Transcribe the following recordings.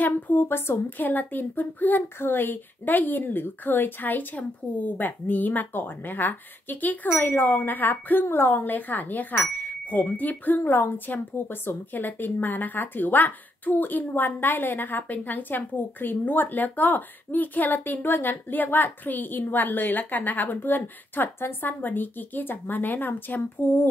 ชมพูผสมเคลาตินเพื่อนๆเคยได้ยินหรือเคยใช้แชมพูแบบนี้มาก่อนไหมคะ กิกกี้เคยลองนะคะเพิ่งลองเลยค่ะเนี่ยค่ะ ผมที่เพิ่งลองแชมพูผสมเคลาตินมานะคะ ถือว่า 2 in 1 ได้เลยนะคะ เป็นทั้งแชมพูครีมนวด แล้วก็มีเคลาตินด้วยงั้นเรียกว่า 3 in 1 เลยละกันนะคะเพื่อนๆช็อตสั้นๆ วันนี้กิกกี้จะมาแนะนำแชมพู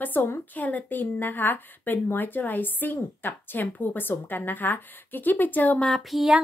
ผสมเคลาตินนะคะ เป็นมอยเจอไรซิ่งกับแชมพูผสมกันนะคะ กิกกี้ไปเจอมาเพียง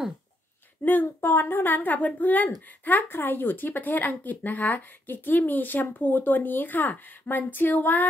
1ปอนเท่านั้นค่ะเพื่อนๆ ถ้าใครอยู่ที่ประเทศอังกฤษนะคะ กิกกี้มีแชมพูตัวนี้ค่ะ มันชื่อว่า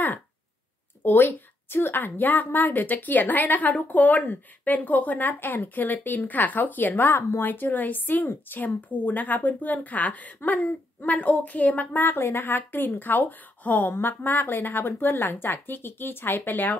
โอ้ยชื่ออ่านยากมากเดี๋ยวจะเขียนให้นะคะทุกคน เป็นโคโคนัทแอนด์เคลตินค่ะ เขาเขียนว่า moisturizing shampoo นะคะเพื่อนๆค่ะ มันมันโอเคมากๆเลยนะคะ กลิ่นเขาหอมมากๆเลยนะคะ เพื่อนๆหลังจากที่กิกกี้ใช้ไปแล้ว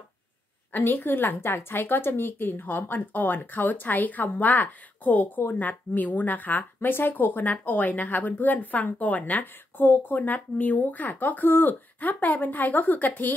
อันนี้คือหลังจากใช้ก็จะมีกลิ่นหอมอ่อนๆ เขาใช้คำว่า coconut milk นะคะ ไม่ใช่ coconut oil นะคะ เพื่อนๆฟังก่อนนะ coconut milk ค่ะ ก็คือ ถ้าแปลเป็นไทยก็คือกะทิ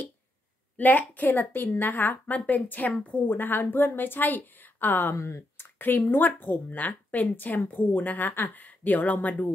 และเคราตินนะคะ มันเป็นแชมพูนะคะเพื่อนๆไม่ใช่ครีมนวดผมนะ เป็นแชมพูนะคะอะเดี๋ยวเรามาดู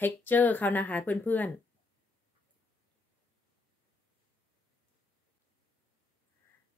texture เขานะคะเพื่อนๆ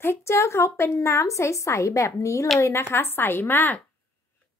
texture เขาเป็นน้ำใส ๆ แบบนี้เลยนะคะ ใสมาก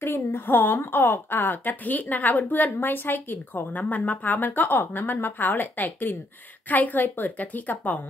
กลิ่นหอมออกอกะทินะคะเพื่อนๆ ไม่ใช่กลิ่นของน้ำมันมะพร้าว มันก็ออกน้ำมันมะพร้าวแหละแต่กลิ่น ใครเคยเปิดกะทิกระป๋อง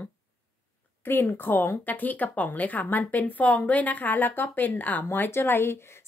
ลิ่นของกะทิกระป๋องเลยค่ะ มันเป็นฟองด้วยนะคะ แล้วก็เป็นอ่ามอยเจอไร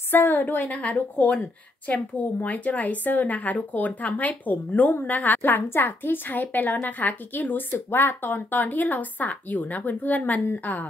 เซอร์ด้วยนะคะ ทุกคนแชมพูมอยเจอไรเซอร์นะคะ ทุกคนทำให้ผมนุ่มนะคะ หลังจากที่ใช้ไปแล้วนะคะ กิกกี้รู้สึกว่าตอนตอนที่เราสระอยู่นะเพื่อนๆมันอ่า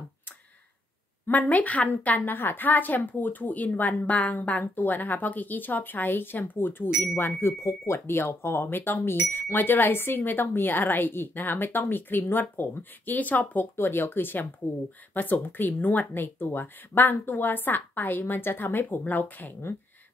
มันไม่พันกันนะคะ ถ้าแชมพู 2 in 1 บางบางตัวนะคะ เพราะกิกกี้ชอบใช้แชมพู 2 in 1 คือพกขวดเดียวพอไม่ต้องมี moisturizing ไม่ต้องมีอะไรอีกนะคะ ไม่ต้องมีครีมนวดผม กิกกี้ชอบพกตัวเดียวคือแชมพู ผสมครีมนวดในตัว บางตัวสระไปมันจะทำให้ผมเราแข็ง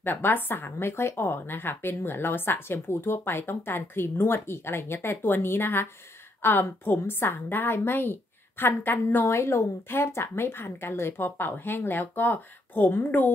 แบบว่าสางไม่ค่อยออกนะคะ เป็นเหมือนเราสระแชมพูทั่วไปต้องการครีมนวดอีกอะไรเงี้ย แต่ตัวนี้นะคะผมสางได้ไม่ พันกันน้อยลงแทบจะไม่พันกันเลย พอเป่าแห้งแล้วก็ผมดู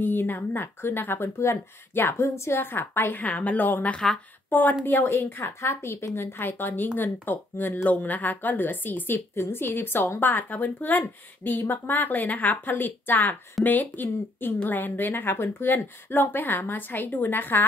มีน้ำหนักขึ้นนะคะ เพื่อนๆ อย่าเพิ่งเชื่อค่ะ ไปหามาลองนะคะ ปอนเดียวเองค่ะ ถ้าตีเป็นเงินไทยตอนนี้เงินตกเงินลงนะคะ ก็เหลือ 40ถึง42 บาทค่ะเพื่อนๆ ดีมากๆเลยนะคะ ผลิตจาก Made in England ด้วยนะคะ เพื่อนๆ ลองไปหามาใช้ดูนะคะ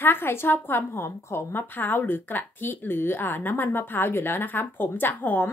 ถ้าใครชอบความหอมของมะพร้าวหรือกะทิหรืออน้ำมันมะพร้าวอยู่แล้วนะคะ ผมจะหอม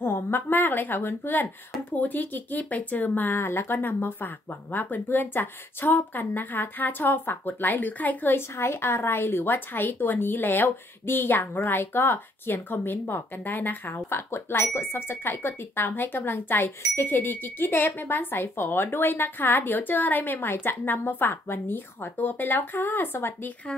หอมมากๆเลยค่ะเพื่อนๆแชมพูที่กิกกี้ไปเจอมาแล้วก็นำมาฝากหวังว่าเพื่อนๆจะชอบกันนะคะ ถ้าชอบฝากกดไลค์หรือใครเคยใช้อะไรหรือว่าใช้ตัวนี้แล้ว ดีอย่างไรก็เขียนคอมเมนต์บอกกันได้นะคะ ฝากกดไลค์กด Subscribe กดติดตามให้กำลังใจ KKD กิกกี้เดฟแม่บ้านสายฝอด้วยนะคะ เดี๋ยวเจออะไรใหม่ๆ จะนำมาฝากวันนี้ขอตัวไปแล้วค่ะ สวัสดีค่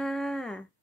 ะ